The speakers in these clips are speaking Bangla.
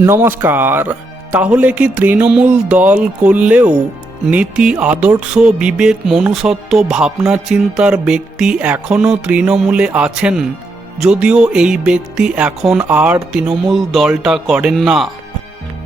নমস্কার, তাহলে কি তৃণমূল দল করলেও নীতি, আদর্শ, বিবেক, মনুষ্যত্ব, ভাবনা, চিন্তার ব্যক্তি এখনও তৃণমূলে আছেন? যদিও এই ব্যক্তি এখন আর তৃণমূল দলটা করেন না।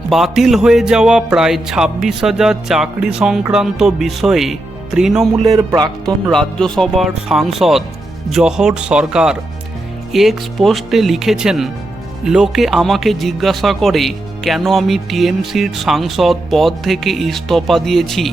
বাতিল হয়ে যাওয়া প্রায় ছাব্বিশ হাজার চাকরি সংক্রান্ত বিষয়ে তৃণমূলের প্রাক্তন রাজ্যসভার সাংসদ জহর সরকার এক্স পোস্টে লিখেছেন লোকে আমাকে জিজ্ঞাসা করে, কেন আমি টিএমসির সাংসদ পদ থেকে ইস্তফা দিয়েছি?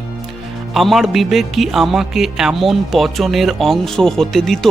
আমার বিবেক কি আমাকে এমন পচনের অংশ হতে দিত?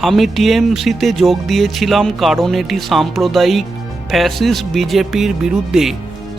আমি টিএমসিতে যোগ দিয়েছিলাম কারণ এটি সাম্প্রদায়িক ফ্যাসিস বিজেপির বিরুদ্ধে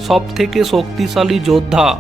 সবথেকে শক্তিশালী যোদ্ধা।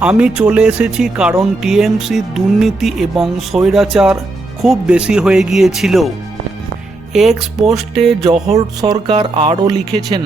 আমি চলে এসেছি কারণ টিএমসির দুর্নীতি এবং স্বৈরাচার খুব বেশি হয়ে গিয়েছিল। এক্স পোস্টে জহর সরকার আরও লিখেছেন,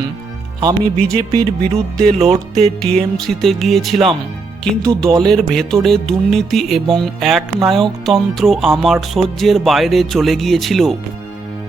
আমি বিজেপির বিরুদ্ধে লড়তে টিএমসিতে গিয়েছিলাম, কিন্তু দলের ভেতরে দুর্নীতি এবং একনায়কতন্ত্র আমার সহ্যের বাইরে চলে গিয়েছিল।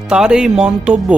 তার এই মন্তব্য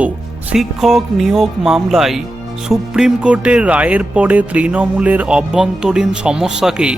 শিক্ষক নিয়োগ মামলায় সুপ্রিম কোর্টের রায়ের পরে তৃণমূলের অভ্যন্তরীণ সমস্যাকে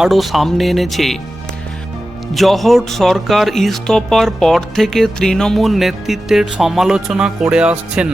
আরও সামনে এনেছে। জহর সরকার ইস্তফার পর থেকে তৃণমূল নেতৃত্বের সমালোচনা করে আসছেন।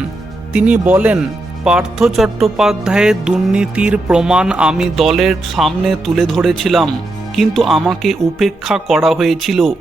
তিনি বলেন, পার্থ চট্টোপাধ্যায়ের দুর্নীতির প্রমাণ আমি দলের সামনে তুলে ধরেছিলাম, কিন্তু আমাকে উপেক্ষা করা হয়েছিল।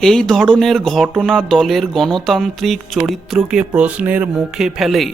এই ধরনের ঘটনা দলের গণতান্ত্রিক চরিত্রকে প্রশ্নের মুখে ফেলে।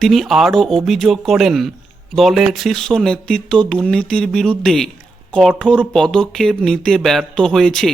তিনি আরও অভিযোগ করেন, দলের শীর্ষ নেতৃত্ব দুর্নীতির বিরুদ্ধে কঠোর পদক্ষেপ নিতে ব্যর্থ হয়েছে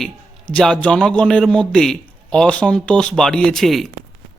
যা জনগণের মধ্যে অসন্তোষ বাড়িয়েছে।